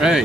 哎，